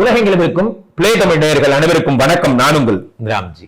உலகெங்கிலும் இருக்கும். பிளே தமிழ் நேயர்கள் அனைவருக்கும் வணக்கம். நான் உங்கள் ராம்ஜி.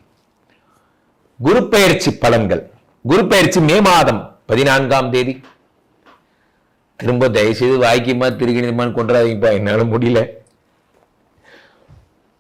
குரு பெயர்ச்சி பலன்கள். குரு பெயர்ச்சி மே மாதம் பதினான்காம் தேதி. திரும்ப தயவுசெய்து வாய்க்குமா திருகிணிமான்னு கொண்டாதீங்கப்பா என்னால முடியல.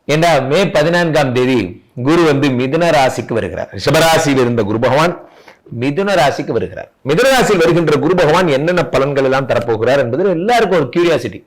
ஏண்டா மே பதினான்காம் தேதி குரு வந்து மிதுன ராசிக்கு வருகிறார். ரிஷபராசியில் இருந்த குரு பகவான் மிதுன ராசிக்கு வருகிறார். மிதுன ராசியில் வருகின்ற குரு பகவான் என்னென்ன பலன்கள் எல்லாம் தரப்போகிறார் என்பது எல்லாருக்கும் ஒரு கியூரியாசிட்டி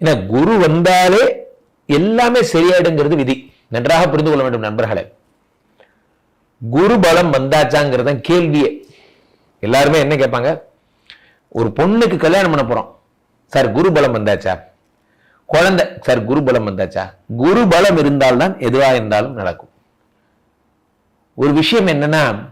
ஏன்னா குரு வந்தாலே எல்லாமே சரியாயிடுங்கிறது விதி. நன்றாக புரிந்து கொள்ள வேண்டும் நண்பர்களே. குரு பலம் வந்தாச்சாங்கிறது தான் கேள்வியே. எல்லாருமே என்ன கேட்பாங்க? ஒரு பொண்ணுக்கு கல்யாணம் பண்ண போறோம். சார் குரு பலம் வந்தாச்சா? குழந்தை சார் குரு பலம் வந்தாச்சா? குரு பலம் இருந்தால்தான் எதுவா இருந்தாலும் நடக்கும். ஒரு விஷயம் என்னன்னா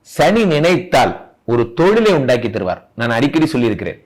சனி நினைத்தால் ஒரு தொழிலை உண்டாக்கி தருவார். நான் அடிக்கடி சொல்லியிருக்கிறேன்.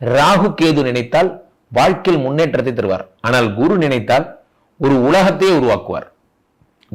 ராகு கேது நினைத்தால் வாழ்க்கையில் முன்னேற்றத்தை தருவார். ஆனால் குரு நினைத்தால் ஒரு உலகத்தையே உருவாக்குவார்.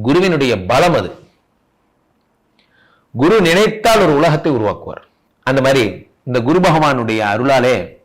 குருவினுடைய பலம் அது. குரு நினைத்தால் ஒரு உலகத்தை உருவாக்குவார். அந்த மாதிரி இந்த குரு பகவானுடைய அருளாலே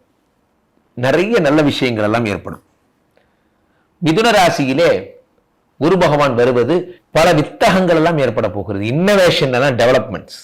நிறைய நல்ல விஷயங்கள் எல்லாம் ஏற்படும். மிதுன ராசியிலே குரு பகவான் வருவது பல வித்தகங்கள் எல்லாம் ஏற்பட போகிறது. இன்னோவேஷன் எல்லாம் டெவலப்மெண்ட்ஸ்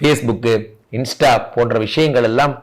ஃபேஸ்புக்கு இன்ஸ்டா போன்ற விஷயங்கள் எல்லாம்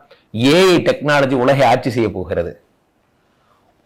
ஏஐ டெக்னாலஜி உலகை ஆட்சி செய்ய போகிறது.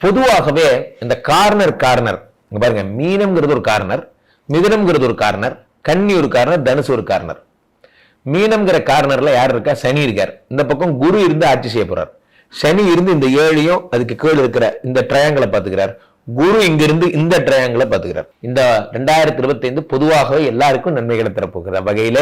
பொதுவாகவே இந்த கார்னர் கார்னர் பாருங்க மீனம்ங்கிறது ஒரு கார்னர் மிதனம்ங்கிறது ஒரு கார்னர் கன்னி ஒரு கார்னர் தனுசு ஒரு கார்னர் மீனம்ங்கிற கார்னர்ல யார் இருக்கா? சனி இருக்கார். இந்த பக்கம் குரு இருந்து ஆட்சி செய்ய போறார். சனி இருந்து இந்த ஏழையும் அதுக்கு கீழ் இருக்கிற இந்த ட்ரையாங்கிளை பார்த்துக்கிறார். குரு இங்கிருந்து இந்த ட்ரையாங்கிளை பார்த்துக்கிறார். இந்த ரெண்டாயிரத்தி இருபத்தி ஐந்து பொதுவாகவே எல்லாருக்கும் நன்மைகளை தரப்போகிற வகையில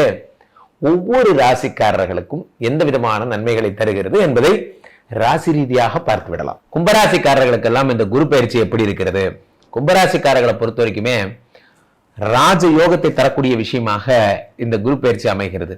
ஒவ்வொரு ராசிக்காரர்களுக்கும் எந்த விதமான நன்மைகளை தருகிறது என்பதை ராசி ரீதியாக பார்த்து விடலாம். கும்பராசிக்காரர்களுக்கெல்லாம் இந்த குரு பயிற்சி எப்படி இருக்கிறது? கும்பராசிக்காரர்களை பொறுத்த வரைக்குமே ராஜ யோகத்தை தரக்கூடிய விஷயமாக இந்த குரு பயிற்சி அமைகிறது.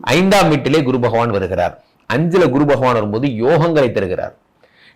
ஐந்தாம் வீட்டிலே குரு பகவான் வருகிறார். அஞ்சுல குரு பகவான் வரும்போது யோகங்களை தருகிறார்.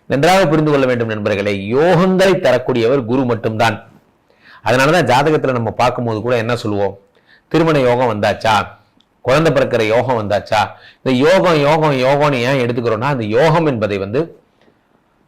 நன்றாக புரிந்து கொள்ள வேண்டும் நண்பர்களே யோகங்களை தரக்கூடியவர் குரு மட்டும்தான். அதனாலதான் ஜாதகத்துல நம்ம பார்க்கும்போது கூட என்ன சொல்லுவோம்? திருமண யோகம் வந்தாச்சா? குழந்தை பிறக்கிற யோகம் வந்தாச்சா? இந்த யோகம் யோகம் யோகம்னு ஏன் எடுத்துக்கிறோம்னா அந்த யோகம் என்பதை வந்து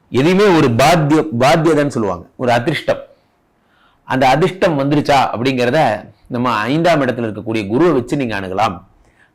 எதையுமே ஒரு பாத்திய பாத்தியதான்னு சொல்லுவாங்க. ஒரு அதிர்ஷ்டம். அந்த அதிர்ஷ்டம் வந்துருச்சா அப்படிங்கிறத நம்ம ஐந்தாம் இடத்துல இருக்கக்கூடிய குருவை வச்சு நீங்க அணுகலாம்.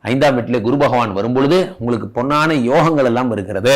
ஐந்தாம் வீட்டிலே குரு பகவான் வரும்பொழுது உங்களுக்கு பொன்னான யோகங்கள் எல்லாம் இருக்கிறது.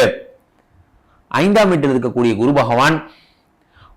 ஐந்தாம் வீட்டில் இருக்கக்கூடிய குரு பகவான்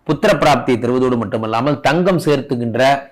புத்திர பிராப்தியை தருவதோடு மட்டுமல்லாமல் தங்கம் சேர்த்துகின்ற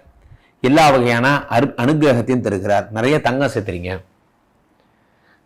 எல்லா வகையான அரு அனுகிரகத்தையும் தருகிறார். நிறைய தங்கம் சேர்த்துறீங்க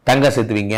தங்கம் சேர்த்துவீங்க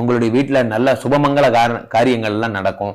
உங்களுடைய வீட்டில் நல்ல சுபமங்கல கார காரியங்கள் எல்லாம் நடக்கும்.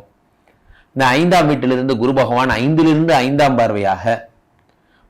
இந்த ஐந்தாம் வீட்டிலிருந்து குரு பகவான் ஐந்திலிருந்து ஐந்தாம் பார்வையாக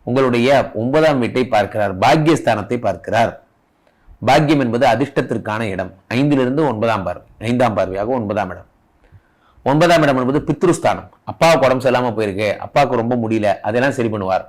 உங்களுடைய ஒன்பதாம் வீட்டை பார்க்கிறார். பாக்கியஸ்தானத்தை பார்க்கிறார். பாக்கியம் என்பது அதிர்ஷ்டத்திற்கான இடம். ஐந்திலிருந்து ஒன்பதாம் பார்வை ஐந்தாம் பார்வையாக ஒன்பதாம் இடம். ஒன்பதாம் இடம் என்பது பித்ருஸ்தானம். அப்பாவுக்கு உடம்பு சரியில்லாம போயிருக்கு. அப்பாவுக்கு ரொம்ப முடியல. அதெல்லாம் சரி பண்ணுவார்.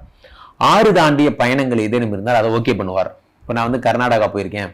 ஆறு தாண்டிய பயணங்கள் ஏதேனும் இருந்தால் அதை ஓகே பண்ணுவார். இப்போ நான் வந்து கர்நாடகா போயிருக்கேன்.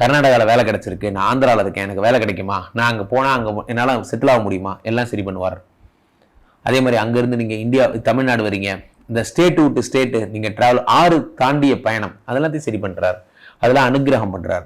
கர்நாடகாவில் வேலை கிடைச்சிருக்கு. நான் ஆந்திராவில் இருக்கேன். எனக்கு வேலை கிடைக்குமா? நான் அங்கே போனால் அங்கே என்னால் செட்டில் ஆக முடியுமா? எல்லாம் சரி பண்ணுவார். அதே மாதிரி அங்கேருந்து நீங்கள் இந்தியா தமிழ்நாடு வரீங்க. இந்த ஸ்டேட் விட்டு ஸ்டேட்டு நீங்கள் ட்ராவல் ஆறு தாண்டிய பயணம் அதெல்லாத்தையும் சரி பண்ணுறார் அதெல்லாம் அனுகிரகம் பண்ணுறார்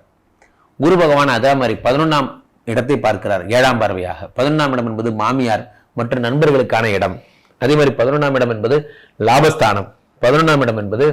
குரு பகவான் அதே மாதிரி பதினொன்றாம் இடத்தை பார்க்கிறார் ஏழாம் பார்வையாக. பதினொன்றாம் இடம் என்பது மாமியார் மற்ற நண்பர்களுக்கான இடம். அதே மாதிரி பதினொன்றாம் இடம் என்பது லாபஸ்தானம். பதினொன்றாம் இடம் என்பது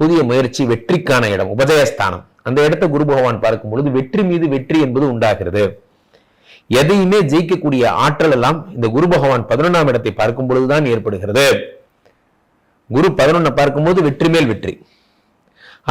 புதிய முயற்சி வெற்றிக்கான இடம் உபதயஸ்தானம். அந்த இடத்தை குரு பகவான் பார்க்கும் பொழுது வெற்றி மீது வெற்றி என்பது உண்டாகிறது. எதையுமே ஜெயிக்கக்கூடிய ஆற்றல் எல்லாம் இந்த குரு பகவான் பதினொன்றாம் இடத்தை பார்க்கும் பொழுதுதான் ஏற்படுகிறது. குரு பதினொன்னை பார்க்கும்போது வெற்றி மேல் வெற்றி.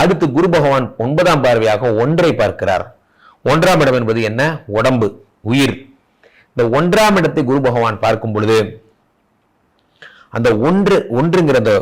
அடுத்து குரு பகவான் ஒன்பதாம் பார்வையாக ஒன்றை பார்க்கிறார். ஒன்றாம் இடம் என்பது என்ன? உடம்பு உயிர். இந்த ஒன்றாம் இடத்தை குரு பகவான் பார்க்கும் பொழுது அந்த ஒன்று ஒன்றுங்கிற அந்த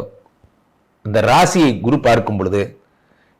அந்த ராசியை குரு பார்க்கும் பொழுது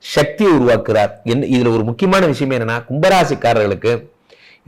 சக்தியை உருவாக்குறார். என்ன இதில் ஒரு முக்கியமான விஷயம் என்னன்னா கும்பராசிக்காரர்களுக்கு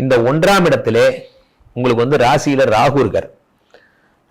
இந்த ஒன்றாம் இடத்திலே உங்களுக்கு வந்து ராசியில் ராகு இருக்கார்.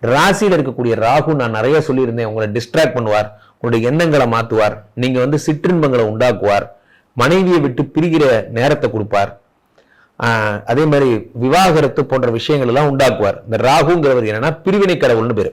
ராசியில் இருக்கக்கூடிய ராகு நான் நிறைய சொல்லியிருந்தேன் உங்களை டிஸ்ட்ராக்ட் பண்ணுவார் உங்களுடைய எண்ணங்களை மாற்றுவார் நீங்கள் வந்து சிற்றின்பங்களை உண்டாக்குவார் மனைவியை விட்டு பிரிகிற நேரத்தை கொடுப்பார். அதே மாதிரி விவாகரத்து போன்ற விஷயங்கள் எல்லாம் உண்டாக்குவார். இந்த ராகுங்கிறவர் என்னன்னா பிரிவினை கடவுள்னு பேர்.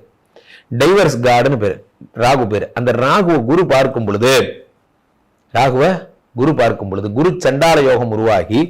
டைவர்ஸ் கார்டுன்னு பேர். ராகு பேரு. அந்த ராகுவை குரு பார்க்கும் பொழுது ராகுவ குரு பார்க்கும் பொழுது குரு சண்டால யோகம் உருவாகி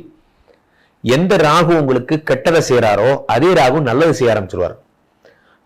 எந்த ராகு உங்களுக்கு கெட்டதை செய்யறாரோ அதே ராகு நல்லது செய்ய ஆரம்பிச்சிருவார்.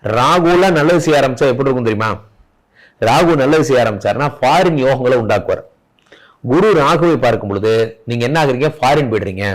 ராகுல நல்லது செய்ய ஆரம்பிச்சா எப்படி இருக்கும் தெரியுமா? ராகு நல்லது செய்ய ஆரம்பிச்சாருன்னா ஃபாரின் யோகங்களை உண்டாக்குவார். குரு ராகுவை பார்க்கும் பொழுது நீங்க என்ன ஆகுறீங்க? ஃபாரின் போயிடுறீங்க.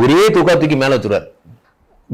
ஒரே தூக்கத்துக்கு மேல வச்சுருவார்.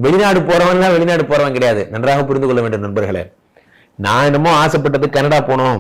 வெளிநாடு போறவன்லாம் வெளிநாடு போறவன் கிடையாது. நன்றாக புரிந்து கொள்ள வேண்டும் நண்பர்களே. நான் என்னமோ ஆசைப்பட்டது கனடா போனோம்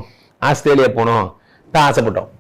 ஆஸ்திரேலியா போனோம் தான் ஆசைப்பட்டோம்.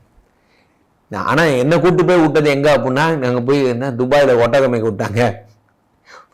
ஆனால் என்னை என்ன போய் விட்டது எங்கே அப்படின்னா நாங்கள் போய் என்ன துபாயில் ஒட்டகமைக்கு விட்டாங்க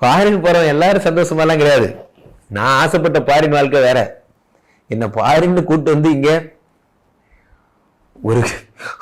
ஃபாரின் போகிறவங்க எல்லாரும் சந்தோஷமாலாம் கிடையாது. நான் ஆசைப்பட்ட ஃபாரின் வாழ்க்கை வேற. என்னை ஃபாரின்னு கூப்பிட்டு வந்து இங்கே ஒரு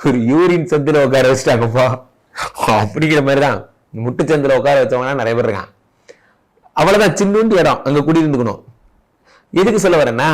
ஒரு யூரின் சந்தில் உட்கார வச்சுட்டாங்கப்பா. அப்படிங்கிற மாதிரி தான் முட்டுச்சந்தில் உட்கார வச்சவங்கன்னா நிறைய பேர் இருக்கான் அவ்வளோதான் சின்னூண்டு இடம். அங்கே குடியிருந்துக்கணும். எதுக்கு சொல்ல வரேன்னா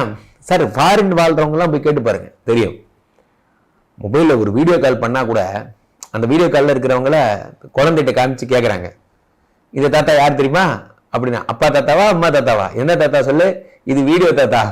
சார் ஃபாரின் வாழ்றவங்கலாம் போய் கேட்டு பாருங்க தெரியும். மொபைலில் ஒரு வீடியோ கால் பண்ணால் கூட அந்த வீடியோ காலில் இருக்கிறவங்கள குழந்தைகிட்ட காமிச்சு கேட்குறாங்க இந்த தாத்தா யார் தெரியுமா? அப்படின்னா அப்பா தாத்தாவா அம்மா தாத்தாவா? என்ன தாத்தா சொல்லு? இது வீடியோ தாத்தா.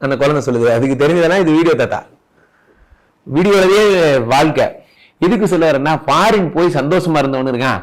அந்த குழந்தை சொல்லுது அதுக்கு தெரிஞ்சதுன்னா இது வீடியோ தாத்தா. வீடியோலவே வாழ்க்கை. எதுக்கு சொல்ல வரேன்னா ஃபாரின் போய் சந்தோஷமா இருந்தவனு இருக்கான்.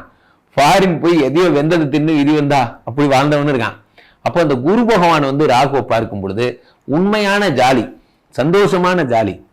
ஃபாரின் போய் எதையோ வெந்தது தின்னு இது வந்தா அப்படி வாழ்ந்தவனு இருக்கான். அப்போ அந்த குரு பகவான் வந்து ராகுவை பார்க்கும் பொழுது உண்மையான ஜாலி சந்தோஷமான ஜாலி.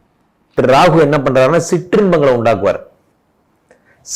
திரு ராகு என்ன பண்றாருன்னா சிற்றின்பங்களை உண்டாக்குவார்.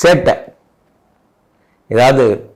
சேட்டை. ஏதாவது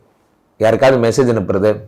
யாருக்காவது மெசேஜ் அனுப்புறது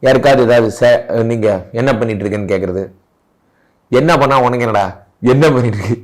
யாருக்காவது ஏதாவது சே- நீங்க என்ன பண்ணிட்டு இருக்கேன்னு கேட்கறது என்ன பண்ணா உனக்கு என்னடா? என்ன பண்ணிட்டு இருக்கு?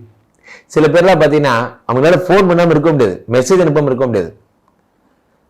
சில பேர்லாம் பார்த்தீங்கன்னா அவங்களால ஃபோன் பண்ணாமல் இருக்க முடியாது மெசேஜ் அனுப்பாமல் இருக்க முடியாது.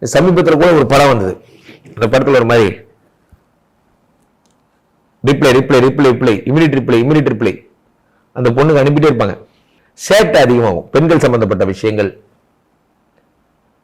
சமீபத்தில் கூட ஒரு படம் வந்தது. அந்த படத்தில் ஒரு மாதிரி reply reply reply reply immediate reply immediate reply அந்த பொண்ணுக்கு அனுப்பிட்டே இருப்பாங்க. சேட்டை அதிகமாகும். பெண்கள் சம்பந்தப்பட்ட விஷயங்கள்.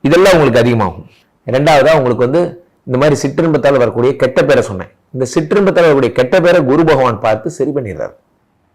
இதெல்லாம் உங்களுக்கு அதிகமாகும். ரெண்டாவதா உங்களுக்கு வந்து இந்த மாதிரி சிற்றின்பத்தால் வரக்கூடிய கெட்ட பேரை சொன்னேன். இந்த சிற்றின்பத்தால் வரக்கூடிய கெட்ட பேரை குரு பகவான் பார்த்து சரி பண்ணிடுறாரு.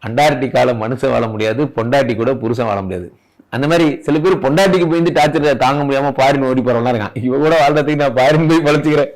அண்டார்டிகால மனுஷன் வாழ முடியாது பொண்டாட்டி கூட புருஷன் வாழ முடியாது. அந்த மாதிரி சில பேர் பொண்டாட்டிக்கு போய் டார்ச்சர் தாங்க முடியாமல் பாரின் ஓடி போகிறவங்களாம் இருக்கான் இவ கூட வாழ்றதுக்கு நான் பாரின் போய் வளர்த்துக்கிறேன்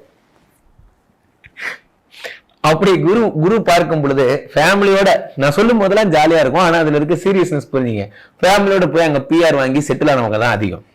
அப்படி குரு குரு பார்க்கும் பொழுது ஃபேமிலியோட நான் சொல்லும் போதெல்லாம் ஜாலியா இருக்கும். ஆனா அதுல இருக்க சீரியஸ்னஸ் புரிஞ்சுங்க. ஃபேமிலியோட போய் அங்க பிஆர் வாங்கி செட்டில் ஆனவங்க தான் அதிகம்.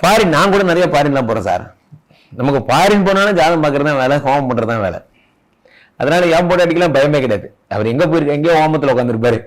ஃபாரின் நான் கூட நிறைய ஃபாரின்லாம் போறேன் சார். நமக்கு ஃபாரின் போனாலும் ஜாதகம் பார்க்கறது தான் வேலை ஹோமம் பண்றது தான் வேலை. அதனால என் போட்டாட்டிக்கெல்லாம் பயமே கிடையாது. அவர் எங்க போயிருக்க எங்கேயோ ஹோமத்தில் உட்காந்துருப்பாரு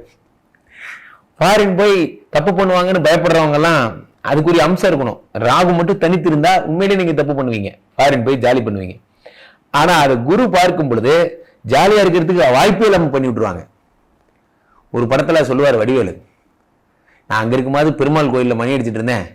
ஃபாரின் போய் தப்பு பண்ணுவாங்கன்னு பயப்படுறவங்க எல்லாம் அதுக்குரிய அம்சம் இருக்கணும். ராகு மட்டும் தனித்திருந்தால் உண்மையிலேயே நீங்க தப்பு பண்ணுவீங்க. ஃபாரின் போய் ஜாலி பண்ணுவீங்க. ஆனால் அது குரு பார்க்கும் பொழுது ஜாலியாக இருக்கிறதுக்கு வாய்ப்பே இல்லாமல் பண்ணி விட்ருவாங்க ஒரு படத்தில் சொல்லுவார் வடிவேலு நான் அங்கே இருக்கும்போது பெருமாள் கோயிலில் மணி அடிச்சிட்டு இருந்தேன்.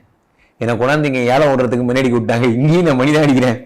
என்னை கொண்டாந்து இங்கே ஏழை ஓடுறதுக்கு மணி அடிக்க விட்டாங்க. இங்கேயும் நான் மணி தான் அடிக்கிறேன்.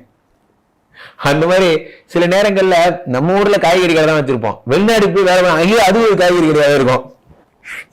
அந்த மாதிரி சில நேரங்களில் நம்ம ஊரில் காய்கறி கடை தான் வச்சுருப்போம். வெளிநாடு போய் வேலை ஐயோ அது ஒரு காய்கறி கடையாக இருக்கும்.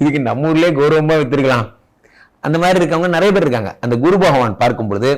இதுக்கு நம்ம ஊர்லேயே கௌரவமாக விற்றுருக்கலாம் அந்த மாதிரி இருக்கவங்க நிறைய பேர் இருக்காங்க. அந்த குரு பகவான் பார்க்கும் பொழுது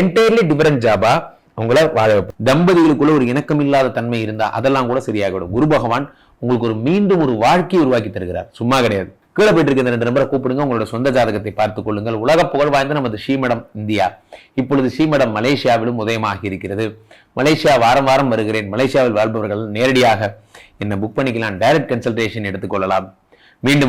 என்டையர்லி டிஃபரெண்ட் ஜாபாக உங்களை வாழ வைப்போம் தம்பதிகளுக்குள்ள ஒரு இணக்கம் இல்லாத தன்மை இருந்தா அதெல்லாம் கூட சரியாகிவிடும். குரு பகவான் உங்களுக்கு ஒரு மீண்டும் ஒரு வாழ்க்கையை உருவாக்கி தருகிறார். சும்மா கிடையாது. கீழே போயிட்டு இருக்க இந்த ரெண்டு நம்பரை கூப்பிடுங்க. உங்களோட சொந்த ஜாதகத்தை பார்த்துக் கொள்ளுங்கள். உலக புகழ் வாய்ந்த நமது ஸ்ரீமடம் இந்தியா. இப்பொழுது ஸ்ரீமடம் மலேசியாவிலும் உதயமாகி இருக்கிறது. மலேசியா வாரம் வாரம் வருகிறேன். மலேசியாவில் வாழ்பவர்கள் நேரடியாக என்ன புக் பண்ணிக்கலாம். டைரக்ட் கன்சல்டேஷன் எடுத்துக்கொள்ளலாம் மீண்டும்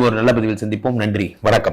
ஒரு நல்ல பதிவில் சந்திப்போம். நன்றி. வணக்கம்.